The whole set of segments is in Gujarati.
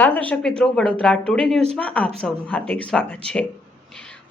દર્શક મિત્રો, વડોદરા ટુડે ન્યૂઝમાં આપ સૌનું હાર્દિક સ્વાગત છે.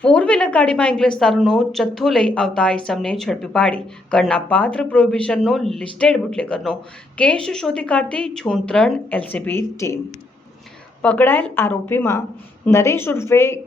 ફોર વ્હીલર ગાડીમાં ઇંગ્લિશ દારૂનો જથ્થો લઈ આવતા આઈસમને ઝડપી પાડી. કરના પાત્ર પ્રોહિબિશનનો લિસ્ટેડ બુટલેગરનો કેસ શોધી કાઢતી ઝોન એલસીબી ટીમ પકડાયેલ આરોપીમાં નરેશ ઉર્ફે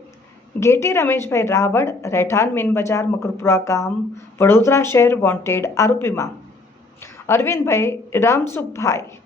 ગેટી રમેશભાઈ રાવળ, રહેઠાણ મેન બજાર, મકરપુરા ગામ, વડોદરા શહેર વોન્ટેડ આરોપીમાં. અરવિંદભાઈ રામસુખભાઈ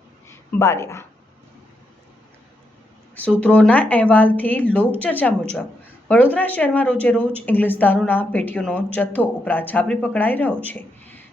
બારિયા. સૂત્રોના અહેવાલથી લોકચર્ચા મુજબ, વડોદરા શહેરમાં રોજે રોજ ઇંગ્લિશ દારૂના પેટીઓનો જથ્થો ઉપરા છાપરી પકડાઈ રહ્યો છે.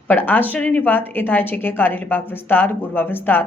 પણ આશ્ચર્યની વાત એ થાય છે કે કારેલીબાગ વિસ્તાર, ગુરવા વિસ્તાર,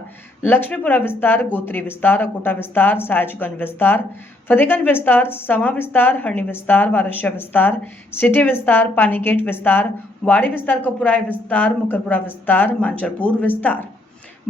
લક્ષ્મીપુરા વિસ્તાર, ગોત્રી વિસ્તાર, અકોટા વિસ્તાર, સાયજગંજ વિસ્તાર, ફતેગંજ વિસ્તાર, સમા વિસ્તાર, હરણી વિસ્તાર, વારસિયા વિસ્તાર, સિટી વિસ્તાર, પાનીગેટ વિસ્તાર, વાડી વિસ્તાર કપુરાય વિસ્તાર, મકરપુરા વિસ્તાર માંચરપુર વિસ્તાર.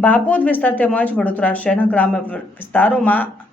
બાપોદ વિસ્તાર તેમજ વડોદરા શહેરના ગ્રામ્ય વિસ્તારોમાં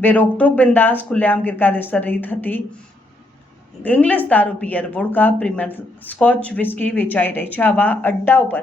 બેરોકટોક બિંદાસ ખુલ્લેઆમ ગેરકાયદેસર રીત હતી ઇંગ્લિશ દારૂ પિયર વોડકા પ્રીમિયર સ્કોચ વિસ્કી વેચાઈ રહી છે આવા અડ્ડા ઉપર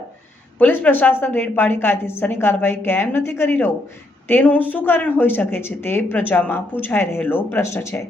પોલીસ પ્રશાસન રેડ પાડી કાયદેસરની કાર્યવાહી કેમ નથી કરી રહ્યું તેનું શું કારણ હોઈ શકે છે તે પ્રજામાં પૂછાઈ રહેલો પ્રશ્ન છે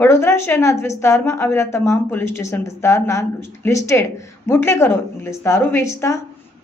વડોદરા શહેરના જ વિસ્તારમાં આવેલા તમામ પોલીસ સ્ટેશન વિસ્તારના લિસ્ટેડ બુટલેગરો ઇંગ્લિશ દારૂ વેચતા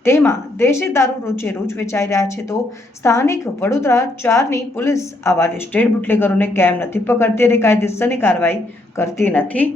તેમાં દેશી દારૂ રોજે રોજ વેચાઈ રહ્યા છે તો સ્થાનિક વડોદરા ચારની પોલીસ આવા સ્ટેટ બુટલેગરોને કેમ નથી પકડતી અને કાયદેસરની કાર્યવાહી કરતી નથી?